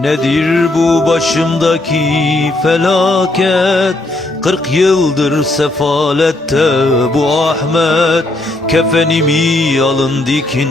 Nedir bu başımdaki felaket? Kırk yıldır sefalette bu Ahmet. Kefenimi alın dikin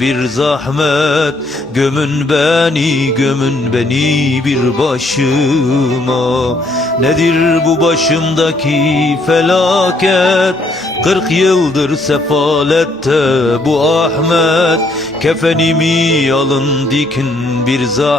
bir zahmet. Gömün beni gömün beni bir başıma. Nedir bu başımdaki felaket? Kırk yıldır sefalette bu Ahmet. Kefenimi alın dikin bir zahmet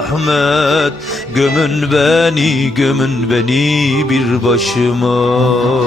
Gömün beni gömün beni bir başıma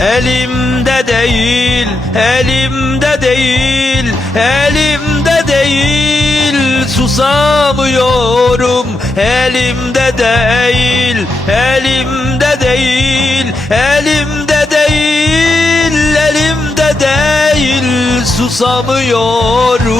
Elimde değil, elimde değil, elimde değil. Susamıyorum elimde değil, elimde değil, elimde değil, elimde değil. Susamıyorum.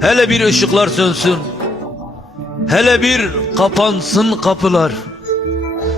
Hele bir ışıklar sönsün. Hele bir kapansın kapılar.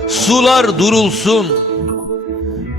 Sular durulsun.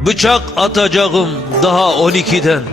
Bıçak atacağım daha 12'den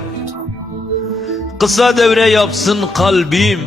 Kısa devre yapsın kalbim.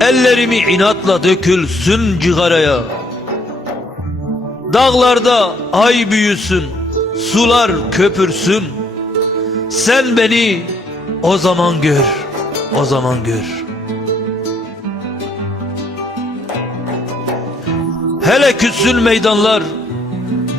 Ellerimi inatla dökülsün cigaraya. Dağlarda ay büyüsün Sular köpürsün. Sen beni o zaman gör O zaman gör Hele küssün meydanlar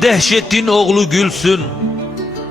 Dehşetin oğlu gülsün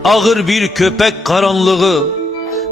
Ağır bir köpek karanlığı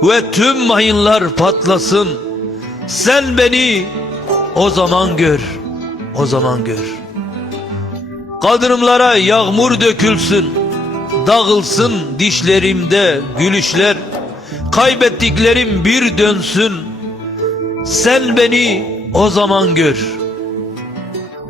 Ve tüm mayınlar patlasın. Sen beni o zaman gör O zaman gör. Kadınımlara yağmur dökülsün Dağılsın dişlerimde gülüşler Kaybettiklerim bir dönsün Sen beni o zaman gör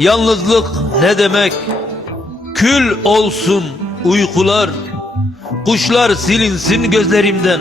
Yalnızlık ne demek? Kül olsun uykular. Kuşlar silinsin gözlerimden.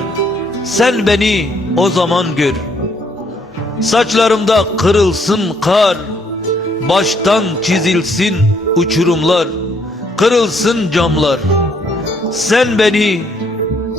Sen beni o zaman gör. Saçlarımda kırılsın kar. Baştan çizilsin uçurumlar. Kırılsın camlar. Sen beni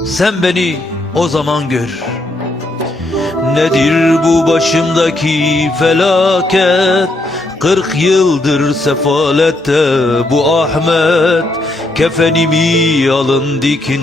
Sen beni o zaman gör. Nedir bu başımdaki felaket Kırk yıldır sefalette bu Ahmet. Kefenimi alın dikin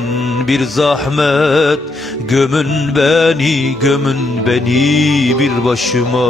bir zahmet. Gömün beni gömün beni bir başıma.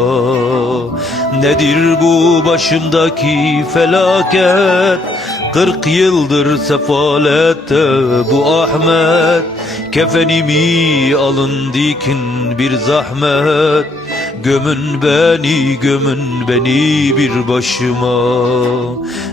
Nedir bu başımdaki felaket? Kırk yıldır sefalette bu Ahmet. Kefenimi alın dikin bir zahmet Gömün beni gömün beni bir başıma.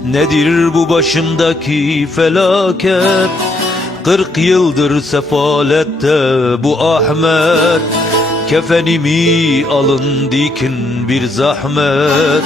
Nedir bu başımdaki felaket? Kırk yıldır sefalette bu Ahmet. Kefenimi alın dikin bir zahmet.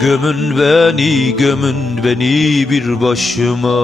Gömün beni gömün beni bir başıma